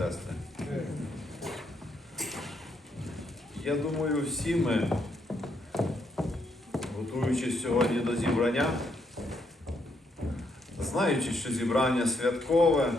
сестри. Я думаю, всі ми, готуючись сьогодні до зібрання, знаючи, що зібрання святкове,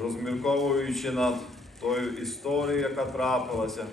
розмірковуючи над тою історією, яка трапилася,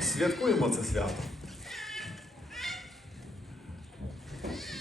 святкуємо це свято.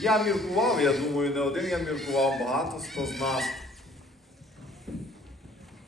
Я міркував, я думаю, не один я міркував, багато хто з нас.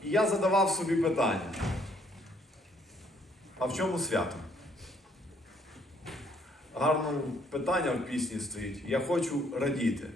І я задавав собі питання. А в чому свято? Гарне питання в пісні стоїть. Я хочу радіти.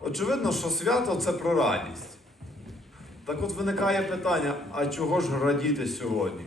Очевидно, що свято це про радість. Так от виникає питання, а чого ж радіти сьогодні?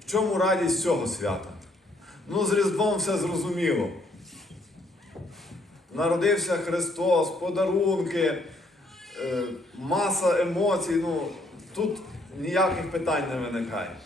В чому радість цього свята? Ну, з Різдвом все зрозуміло. Народився Христос, подарунки, е, маса емоцій. Ну, тут ніяких питань не виникає.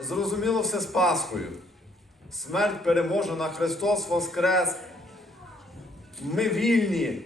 Зрозуміло все з Пасхою. Смерть переможена, Христос Воскрес. Ми вільні.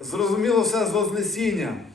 Зрозуміло все з Вознесінням.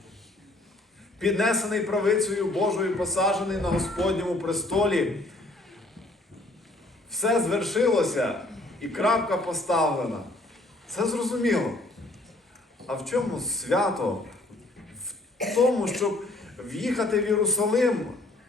Піднесений правицею Божою, посаджений на Господньому престолі. Все звершилося і крапка поставлена. Це зрозуміло. А в чому свято? В тому, щоб в'їхати в Єрусалим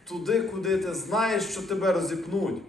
туди, куди ти знаєш, що тебе розіпнуть.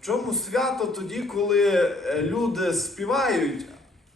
В чому свято тоді, коли е, люди співають,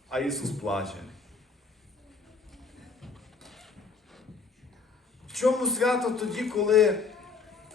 а Ісус плаче? В чому свято тоді, коли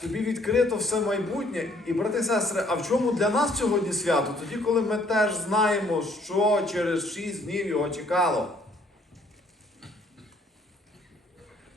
тобі відкрито все майбутнє? І, брати і сестри, а в чому для нас сьогодні свято? Тоді, коли ми теж знаємо, що через шість днів його чекало.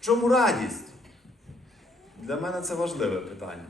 Чому радість? Для мене це важливе питання.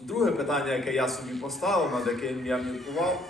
Друге питання, яке я собі поставив, над яким я міркував.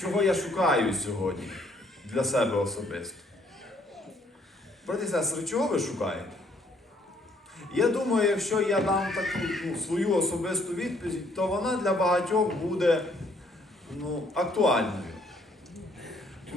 Чого я шукаю сьогодні для себе особисто? Брати сестри, чого ви шукаєте? Я думаю, якщо я дам таку ну, свою особисту відповідь, то вона для багатьох буде ну, актуальною.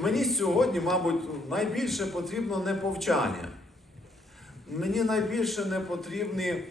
Мені сьогодні, мабуть, найбільше потрібно не повчання. Мені найбільше не потрібні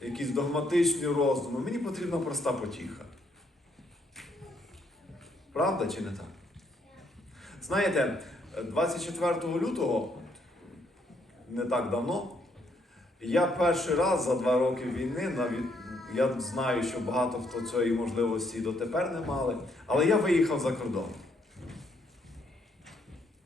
якісь догматичні роздуми. Мені потрібна проста потіха. Правда чи не так? Знаєте, 24 лютого, не так давно, я перший раз за два роки війни, навіть я знаю, що багато хто цієї можливості дотепер не мали, але я виїхав за кордон.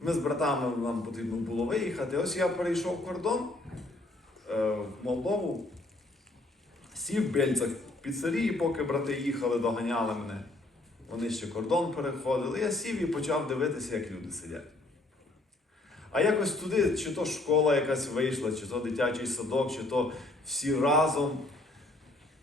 Ми з братами нам потрібно було виїхати. Ось я перейшов кордон е, в Молдову, сів в Бельцях піцерії, поки брати їхали, доганяли мене. Вони ще кордон переходили. Я сів і почав дивитися, як люди сидять. А якось туди, чи то школа якась вийшла, чи то дитячий садок, чи то всі разом.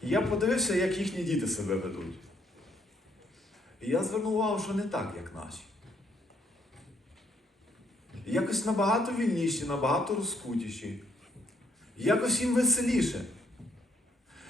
І я подивився, як їхні діти себе ведуть. І я звернув увагу, що не так, як наші. Якось набагато вільніші, набагато розкутіші. Якось їм веселіше.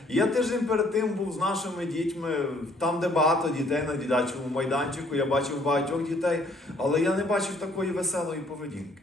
Я тиждень перед тим був з нашими дітьми, там, де багато дітей на дитячому майданчику, я бачив багатьох дітей, але я не бачив такої веселої поведінки.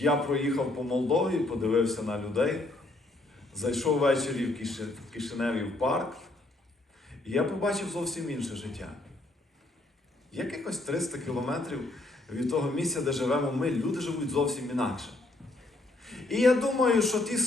Я проїхав по Молдові, подивився на людей, зайшов ввечері в, Киши... в парк, і я побачив зовсім інше життя. Якихось 300 кілометрів від того місця, де живемо ми, люди живуть зовсім інакше. І я думаю, що ті,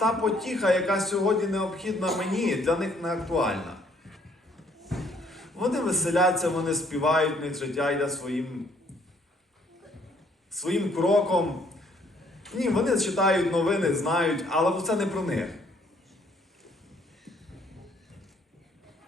та потіха, яка сьогодні необхідна мені, для них не актуальна. Вони веселяться, вони співають, в них життя йде своїм, своїм кроком. Ні, вони читають новини, знають, але це не про них.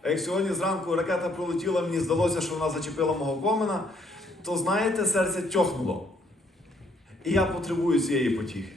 А як сьогодні зранку ракета пролетіла, мені здалося, що вона зачепила мого комена, то знаєте, серце тьохнуло. І я потребую цієї потіхи.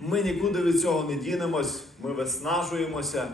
Ми нікуди від цього не дінемось, ми виснажуємося.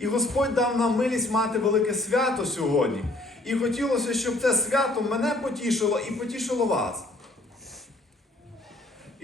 І Господь дав нам милість мати велике свято сьогодні. І хотілося, щоб це свято мене потішило і потішило вас.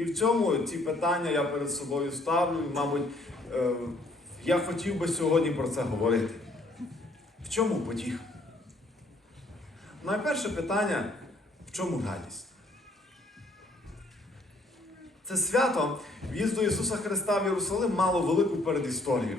І в цьому ці питання я перед собою ставлю. Мабуть, е, я хотів би сьогодні про це говорити. В чому потіха? Найперше питання в чому радість? Це свято в'їзду Ісуса Христа в Єрусалим мало велику передісторію.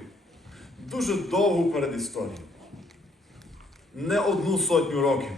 Дуже довгу передісторію. Не одну сотню років.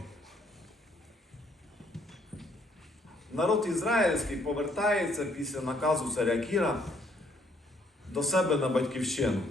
Народ ізраїльський повертається після наказу царя Кіра до себе на батьківщину.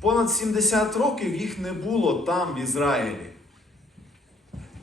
Понад 70 років їх не було там, в Ізраїлі.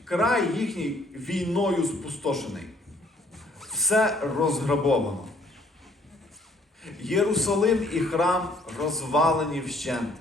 Край їхній війною спустошений. Все розграбовано. Єрусалим і храм розвалені вщент.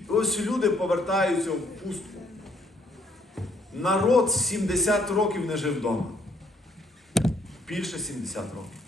І ось люди повертаються в пустку. Народ 70 років не жив вдома. Більше 70 років.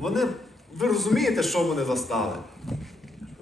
Вони, ви розумієте, що вони застали?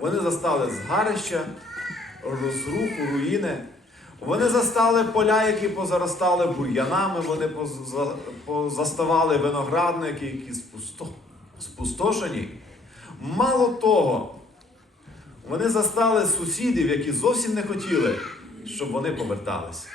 Вони застали згарища, розруху, руїни. Вони застали поля, які позаростали бур'янами, вони поза- позаставали виноградники, які спустошені. Мало того, вони застали сусідів, які зовсім не хотіли, щоб вони поверталися.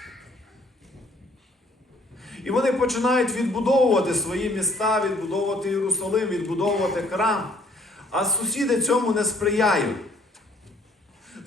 І вони починають відбудовувати свої міста, відбудовувати Єрусалим, відбудовувати храм. А сусіди цьому не сприяють.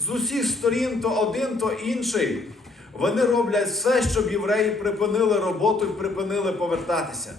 З усіх сторін то один, то інший. Вони роблять все, щоб євреї припинили роботу і припинили повертатися.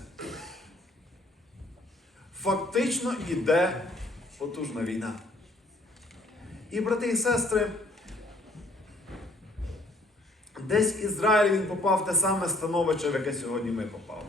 Фактично йде потужна війна. І, брати і сестри, десь Ізраїль він попав в те саме становище, в яке сьогодні ми попали.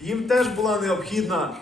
Їм теж була необхідна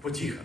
потіха.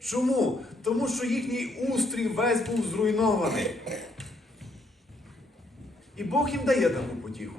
Чому? Тому що їхній устрій весь був зруйнований. І Бог їм дає таку потіху.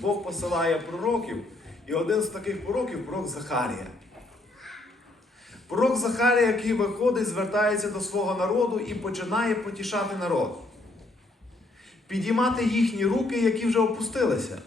Бог посилає пророків, і один з таких пророків пророк Захарія. Пророк Захарія, який виходить, звертається до свого народу і починає потішати народ. Підіймати їхні руки, які вже опустилися.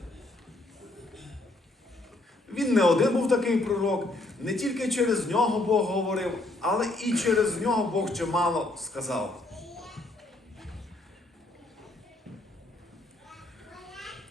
Він не один був такий пророк, не тільки через нього Бог говорив, але і через нього Бог чимало сказав.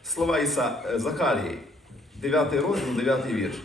Слова Іса е, Захарії, 9 розділ, 9 вірш.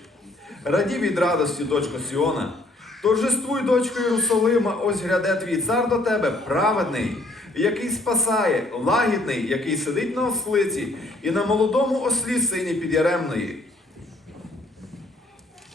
Раді від радості, дочко Сіона, торжествуй, дочко Єрусалима, ось гряде твій цар до тебе, праведний, який спасає, лагідний, який сидить на ослиці, і на молодому ослі сині підяремної.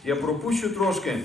Я пропущу трошки.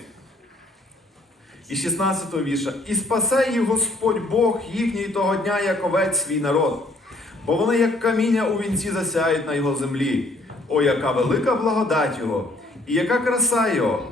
І 16 вірша. І спасе їх Господь Бог їхній того дня, як овець свій народ. Бо вони, як каміння у вінці, засяють на його землі. О, яка велика благодать його, і яка краса його!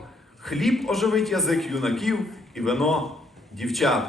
Хліб оживить язик юнаків і вино дівчат.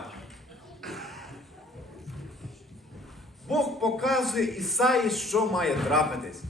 Бог показує Ісаї, що має трапитись.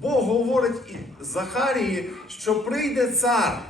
Бог говорить і Захарії, що прийде цар.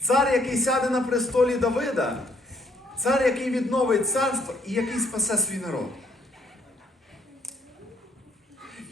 Цар, який сяде на престолі Давида, цар, який відновить царство і який спасе свій народ.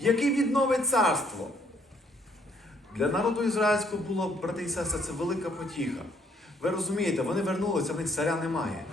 Який відновить царство. Для народу ізраїльського було, брати і сестри, це велика потіха. Ви розумієте, вони вернулися, в них царя немає.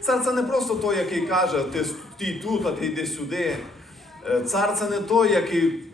Цар це не просто той, який каже, ти стій тут, а ти йди сюди. Е, Цар це не той, який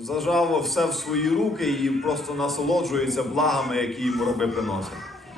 зажав все в свої руки і просто насолоджується благами, які йому раби приносять.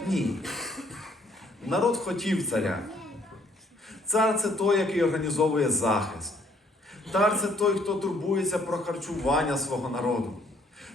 Ні. Народ хотів царя. Цар це той, який організовує захист. Цар це той, хто турбується про харчування свого народу.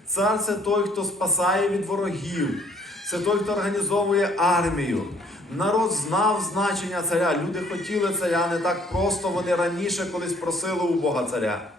Цар це той, хто спасає від ворогів. Це той, хто організовує армію. Народ знав значення царя. Люди хотіли царя не так просто. Вони раніше колись просили у Бога царя.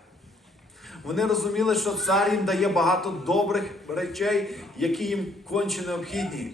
Вони розуміли, що цар їм дає багато добрих речей, які їм конче необхідні.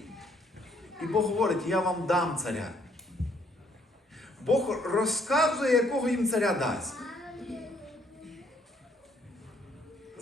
І Бог говорить: я вам дам царя. Бог розказує, якого їм царя дасть.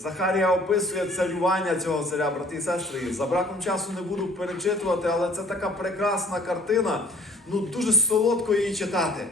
Захарія описує царювання цього царя, брати і сестри. За браком часу не буду перечитувати, але це така прекрасна картина. Ну, дуже солодко її читати.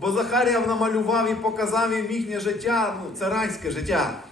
Бо Захарія намалював і показав їм їхнє життя, ну, це життя.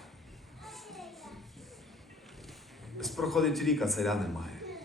Проходить рік, а царя немає.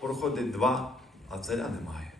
Проходить два, а царя немає.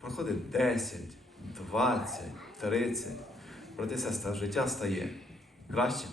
Проходить 10, 20, 30. Брати і сестри, життя стає кращим.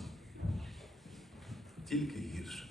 Тільки гірше.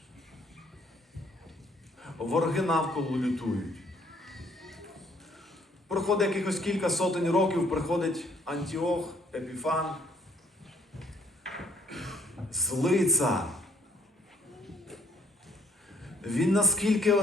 Вороги навколо лютують. Проходить якихось кілька сотень років, приходить Антіох, Епіфан. Злий. Він наскільки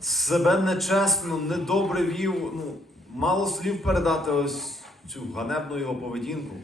себе нечесно, недобре вів, ну, мало слів передати ось цю ганебну його поведінку.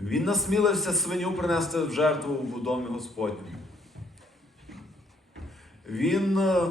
Він насмілився свиню принести в жертву в домі Господньому. Він е,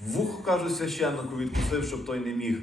вухо, каже священнику, відкусив, щоб той не міг.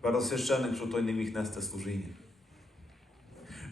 Пересвященник, щоб той не міг нести служіння.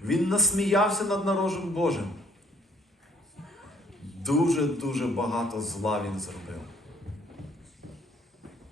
Він насміявся над народом Божим. Дуже-дуже багато зла він зробив.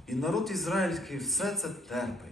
І народ ізраїльський все це терпить.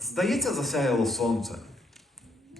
Здається, засяяло сонце.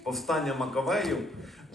Повстання Макавеїв,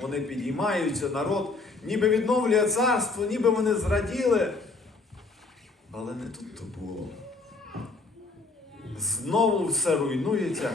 вони підіймаються, народ ніби відновлює царство, ніби вони зраділи. Але не тут то було. Знову все руйнується.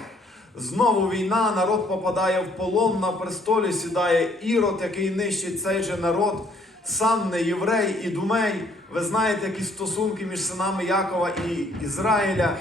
Знову війна, народ попадає в полон на престолі, сідає ірод, який нищить цей же народ, сам не єврей і думей. Ви знаєте, які стосунки між синами Якова і Ізраїля.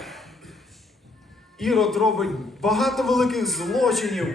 Ірод робить багато великих злочинів,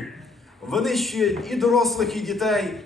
винищує і дорослих, і дітей.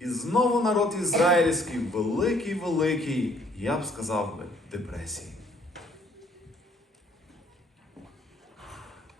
І знову народ ізраїльський, великий, великий, я б сказав би, депресії.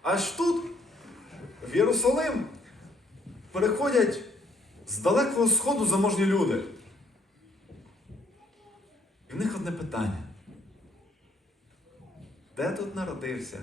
Аж тут, в Єрусалим, переходять з далекого сходу заможні люди. І в них одне питання. Де тут народився?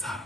Цар.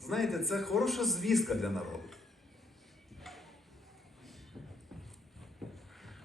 Знаєте, це хороша звістка для народу.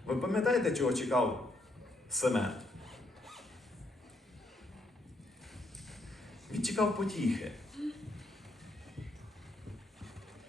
Ви пам'ятаєте, чого чекав Семен? Він чекав потіхи.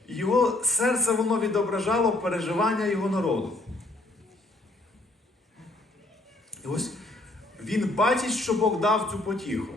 Його серце воно відображало переживання його народу. І ось він бачить, що Бог дав цю потіху.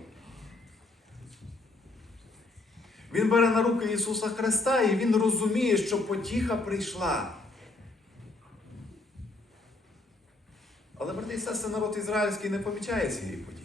Він бере на руки Ісуса Христа і він розуміє, що потіха прийшла. Але, брати і сестри, народ ізраїльський не помічає цієї потіхи.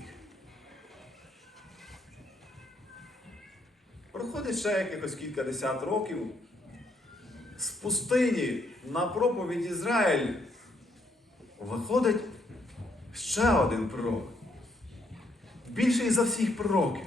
Проходить ще якихось кількадесят років. З пустині на проповідь Ізраїль виходить ще один пророк. Більший за всіх пророків.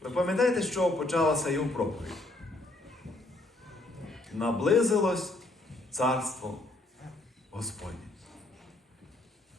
Ви пам'ятаєте, чого почалася його проповідь? Наблизилось царство Господнє.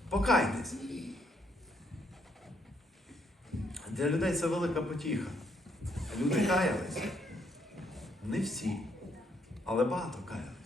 Покайтесь. Для людей це велика потіха. Люди каялись. Не всі, але багато каялись.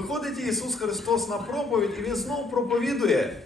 Виходить Ісус Христос на проповідь, і Він знову проповідує.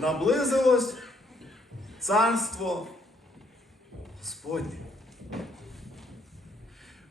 Наблизилось царство Господнє.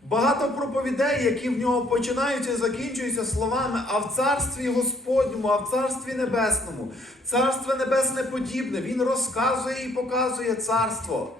Багато проповідей, які в нього починаються і закінчуються словами, а в царстві Господньому, а в царстві Небесному. Царство Небесне подібне. Він розказує і показує царство.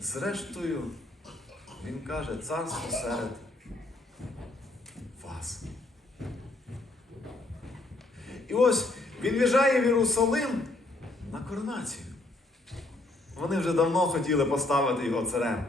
Зрештою, він каже, царство серед вас. І ось він в'їжджає в Єрусалим на коронацію. Вони вже давно хотіли поставити його царем.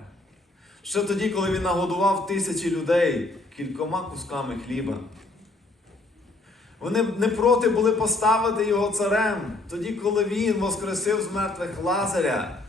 Ще тоді, коли він нагодував тисячі людей кількома кусками хліба. Вони не проти були поставити його царем, тоді, коли він воскресив з мертвих Лазаря.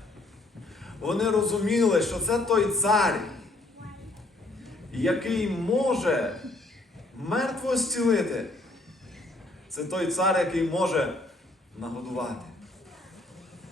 Вони розуміли, що це той цар, який може мертво зцілити. Це той цар, який може нагодувати.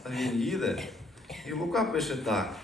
А він їде. І Лука пише так.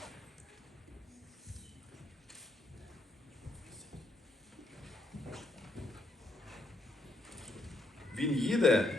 Він їде.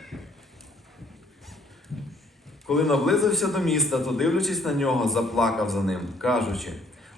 Коли наблизився до міста, то дивлячись на нього, заплакав за ним, кажучи.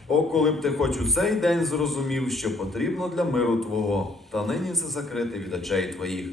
О, коли б ти хоч у цей день зрозумів, що потрібно для миру твого, та нині це закрите від очей твоїх.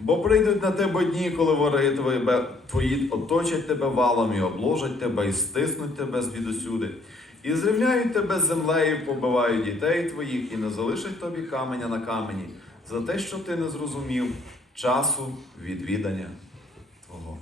Бо прийдуть на тебе дні, коли вороги твої, оточать тебе валом і обложать тебе, і стиснуть тебе звідусюди, і зрівняють тебе з землею, побивають дітей твоїх, і не залишать тобі каменя на камені, за те, що ти не зрозумів часу відвідання Твого.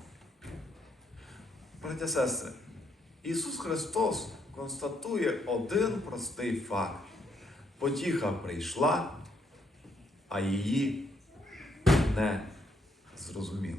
Браття сестри, Ісус Христос констатує один простий факт. Потіха прийшла, а її не зрозуміли.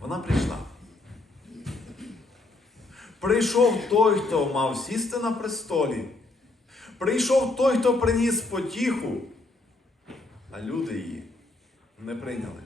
Вона прийшла. Прийшов той, хто мав сісти на престолі. Прийшов той, хто приніс потіху, а люди її не прийняли.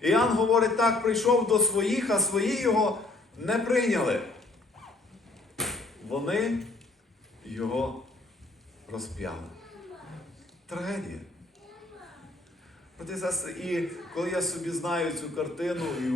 Іоанн говорить так, прийшов до своїх, а свої його не прийняли. Вони його розп'яли. Трагедія. І коли я собі знаю цю картину і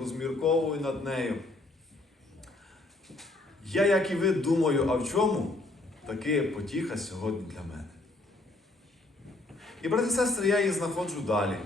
розмірковую над нею, я, як і ви, думаю, а в чому таке потіха сьогодні для мене? І, брати і сестри, я її знаходжу далі.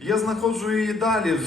Я знаходжу її далі.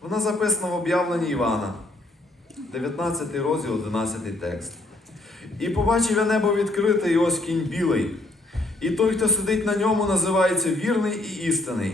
Вона записана в об'явленні Івана, 19 розділ, 11 текст. І побачив я небо відкрите, і ось кінь білий. І той, хто сидить на ньому, називається вірний і істинний,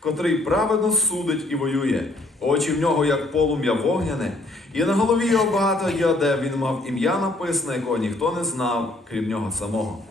котрий праведно судить і воює. Очі в нього, як полум'я вогняне, і на голові його багато діадем. Він мав ім'я написане, якого ніхто не знав, крім нього самого.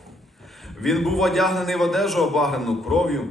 Він був одягнений в одежу обагрену кров'ю,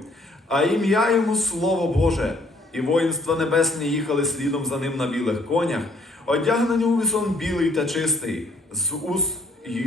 а ім'я йому Слово Боже, і воїнства небесні їхали слідом за ним на білих конях, одягнені у вісон білий та чистий. З уст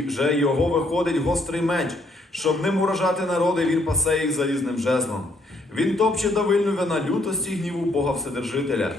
же його виходить гострий меч, щоб ним уражати народи, він пасе їх залізним жезлом. Він топче давильну вина лютості гніву Бога Вседержителя.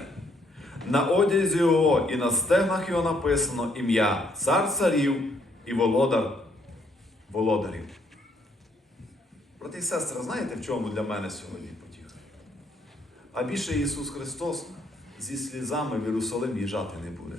На одязі його і на стегнах його написано ім'я цар царів і володар володарів. Брати і сестри, знаєте, в чому для мене сьогодні потіха? А більше Ісус Христос зі слізами в Єрусалим їжджати не буде.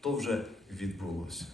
То вже відбулося.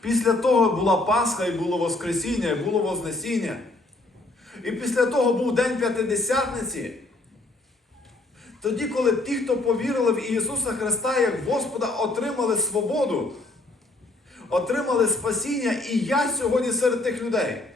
Після того була Пасха, і було Воскресіння, і було Вознесіння. І після того був День П'ятидесятниці. Тоді, коли ті, хто повірили в Ісуса Христа як Господа, отримали свободу, отримали спасіння, і я сьогодні серед тих людей.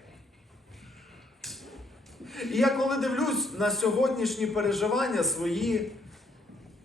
І я коли дивлюсь на сьогоднішні переживання свої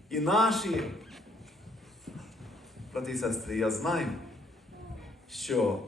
і наші, брати і сестри, я знаю, що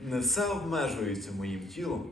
не все обмежується моїм тілом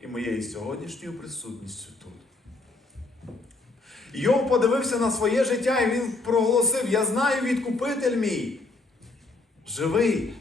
і моєю сьогоднішньою присутністю тут. Йов подивився на своє життя і він проголосив: Я знаю відкупитель мій. Живий.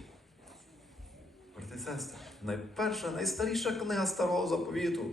Брати і сестри, найперша, найстаріша книга старого заповіту.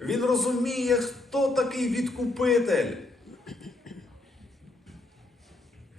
Він розуміє, хто такий відкупитель.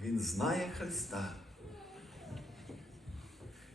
Він знає Христа.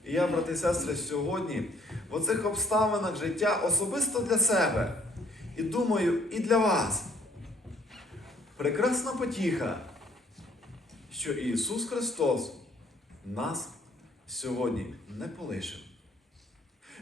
І я, брати і сестри, сьогодні в оцих обставинах життя особисто для себе. І думаю, і для вас. Прекрасна потіха, що Ісус Христос нас сьогодні не полишив.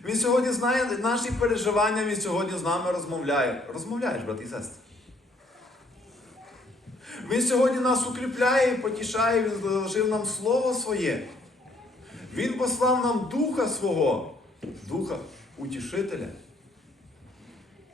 Він сьогодні знає наші переживання, Він сьогодні з нами розмовляє. Розмовляєш, брати і сестри. Він сьогодні нас укріпляє і потішає, Він залишив нам Слово своє. Він послав нам Духа свого, Духа Утішителя,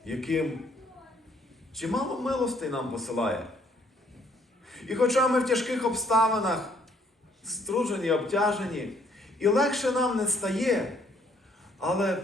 яким чимало милостей нам посилає. І хоча ми в тяжких обставинах стружені, обтяжені, і легше нам не стає, але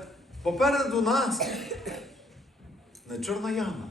попереду нас не чорна яма.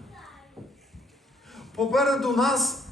Попереду нас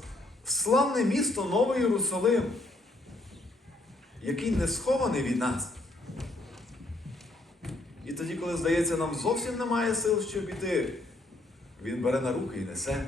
славне місто Новий Єрусалим, який не схований від нас. І тоді, коли здається, нам зовсім немає сил, щоб іти, він бере на руки і несе.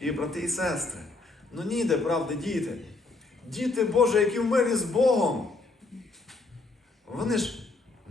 І брати і сестри, ну ніде, правда, діти. Діти Божі, які в мирі з Богом. Вони ж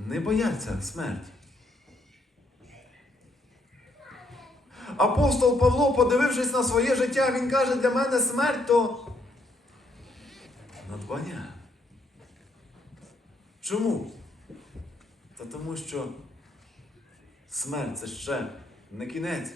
не бояться смерті. Апостол Павло, подивившись на своє життя, він каже, для мене смерть то надбання. Чому? Та тому що смерть це ще не кінець.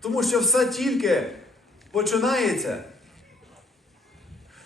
Тому що все тільки починається.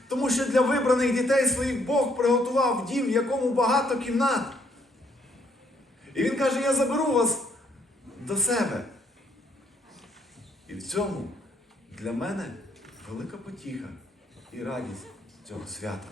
Тому що для вибраних дітей своїх Бог приготував дім, в якому багато кімнат. І він каже: я заберу вас до себе. І в цьому для мене велика потіха і радість цього свята.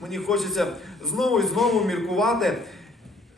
Мені хочеться знову і знову міркувати,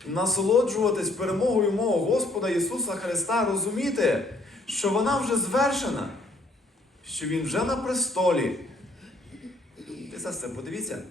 насолоджуватись перемогою мого Господа Ісуса Христа, розуміти, що вона вже звершена, що Він вже на престолі. Ти сестри, подивіться,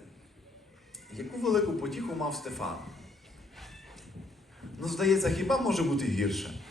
яку велику потіху мав Стефан. Ну, здається, хіба може бути гірше?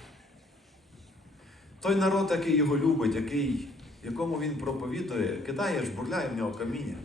Той народ, який його любить, який, якому він проповідує, кидає, жбурляє в нього каміння.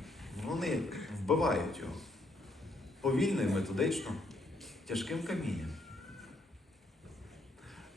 Вони вбивають його повільно і методично, тяжким камінням.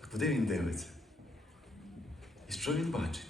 А куди він дивиться? І що він бачить?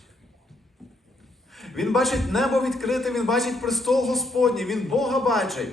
Він бачить небо відкрите, він бачить престол Господній, він Бога бачить.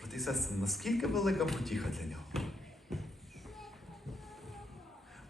Брати і сестри, наскільки велика потіха для нього?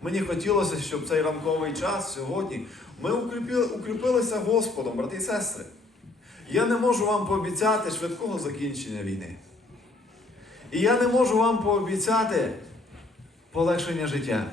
Мені хотілося, щоб цей ранковий час сьогодні ми укріпили, укріпилися Господом, брати і сестри. Я не можу вам пообіцяти швидкого закінчення війни. І я не можу вам пообіцяти полегшення життя.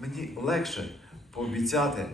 Мені легше пообіцяти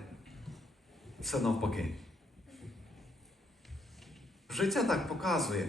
все навпаки. Життя так показує,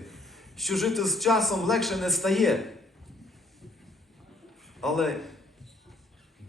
що жити з часом легше не стає. Але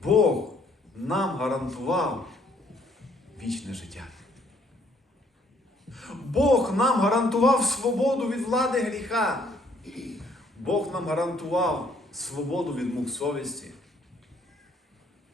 Бог нам гарантував вічне життя. Бог нам гарантував свободу від влади гріха. Бог нам гарантував свободу від мук совісті.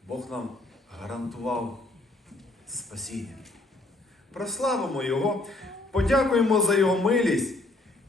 Бог нам гарантував спасіння. Прославимо Його, подякуємо за Його милість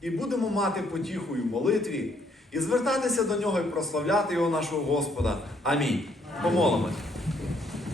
і будемо мати потіху і молитві, і звертатися до нього і прославляти Його нашого Господа. Амінь. Помолимось.